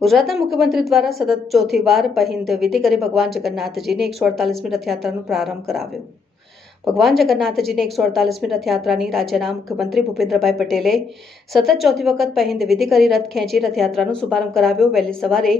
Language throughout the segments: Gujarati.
ગુજરાતના મુખ્યમંત્રી દ્વારા સતત ચોથી વાર પહિંદ વિધિ કરી ભગવાન જગન્નાથજીની એકસો અડતાલીસમી રથયાત્રાનો પ્રારંભ કરાવ્યો. ભગવાન જગન્નાથજીની એકસો અડતાલીસમી રથયાત્રાની રાજ્યના મુખ્યમંત્રી ભૂપેન્દ્રભાઈ પટેલે સતત ચોથી વખત પહિંદ વિધિ કરી રથ ખેંચી રથયાત્રાનો શુભારંભ કરાવ્યો. વહેલી સવારે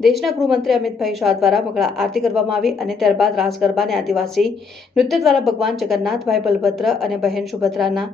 દેશના ગૃહમંત્રી અમિતભાઈ શાહ દ્વારા મંગળા આરતી કરવામાં આવી અને ત્યારબાદ રાસ ગરબા અને આદિવાસી નૃત્ય દ્વારા ભગવાન જગન્નાથભાઈ બલભદ્ર અને બહેન સુભદ્રાના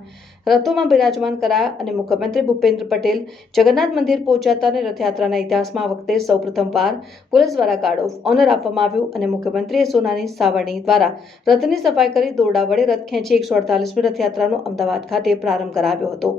રથોમાં બિરાજમાન કરાયા અને મુખ્યમંત્રી ભૂપેન્દ્ર પટેલ જગન્નાથ મંદિર પહોંચ્યા અને રથયાત્રાના ઇતિહાસમાં વખતે સૌપ્રથમવાર પોલીસ દ્વારા ગાર્ડ ઓફ ઓનર આપવામાં આવ્યું અને મુખ્યમંત્રીએ સોનાની સાવરણી દ્વારા રથની સફાઈ કરી દોરડા વડે રથ ખેંચી એકસો અડતાલીસમી રથયાત્રાનો અમદાવાદ ખાતે પ્રારંભ કરાવ્યો હતો.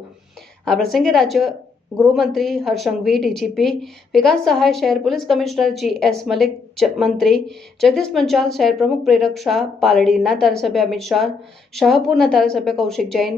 આ પ્રસંગે રાજ્ય ગૃહમંત્રી હર્ષંઘવી ડીજીપી વિકાસ સહાય શહેર police commissioner G S Malik મંત્રી જગદીશ પંચાલ શહેર પ્રમુખ પ્રેરક શાહ પાલડીના ધારાસભ્ય અમિત શાહ શાહપુરના ધારાસભ્ય કૌશિક જૈન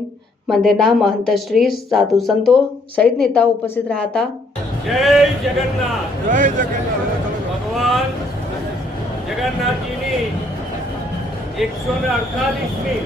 મંદિરના મહંત શ્રી સાધુ સંતો સહિત નેતાઓ ઉપસ્થિત રહ્યા હતા. જય જગન્નાથ. જય જગન્નાથ. ભગવાન જગન્નાથજીની એકસો ને અડતાલીસમી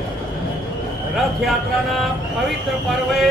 રથયાત્રાના પવિત્ર પર્વે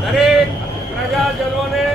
દરેક પ્રજાજનોને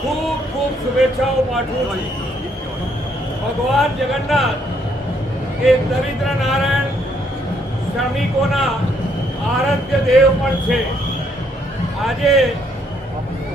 ખૂબ ખૂબ શુભેચ્છાઓ પાઠવું છું. ભગવાન જગન્નાથ એ દરિદ્ર નારાયણ શ્રમિકોના આરાધ્ય દેવ પણ છે. આજે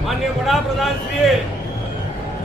માન્ય વડાપ્રધાનશ્રીએ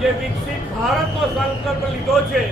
જે વિકસિત ભારતનો સંકલ્પ લીધો છે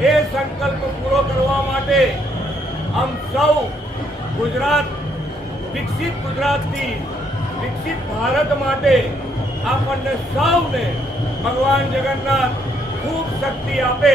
એ સંકલ્પ પૂરો કરવા માટે આમ સૌ ગુજરાત, વિકસિત ગુજરાતથી, વિકસિત ભારત માટે આપણને સૌને ભગવાન જગન્નાથ ખૂબ શક્તિ આપે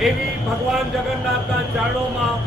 એવી ભગવાન જગન્નાથના ચરણોમાં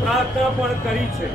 પ્રાર્થના પણ કરી છે.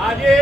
આજે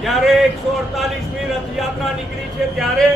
જ્યારે એકસો અડતાલીસમી રથયાત્રા નીકળી છે, ત્યારે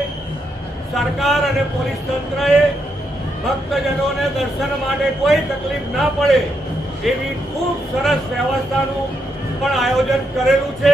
સરકાર અને પોલીસ તંત્રએ ભક્તજનોને દર્શન માટે કોઈ તકલીફ ના પડે એવી ખૂબ સરસ વ્યવસ્થાનું પણ આયોજન કરેલું છે.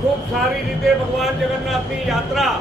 ખૂબ સારી રીતે ભગવાન જગન્નાથની યાત્રા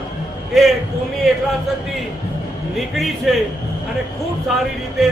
એ કોમી એકલાસથી નીકળી છે અને ખૂબ સારી રીતે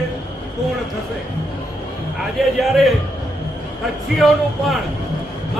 પૂર્ણ થશે. આજે જ્યારે કચ્છીઓનું પણ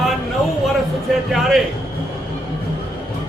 આ નવું વર્ષ છે ત્યારે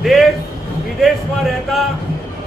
દેશ વિદેશમાં રહેતા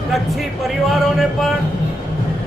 કચ્છી પરિવારોને પણ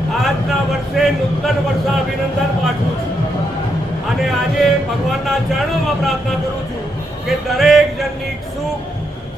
આજના વર્ષે નૂતન વર્ષ અભિનંદન પાઠવું છું. અને આજે ભગવાનના ચરણોમાં પ્રાર્થના કરું છું કે દરેક જણની સુખ,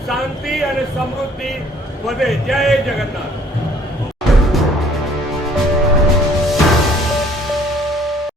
શાંતિ અને સમૃદ્ધિ વધે. જય જગન્નાથ.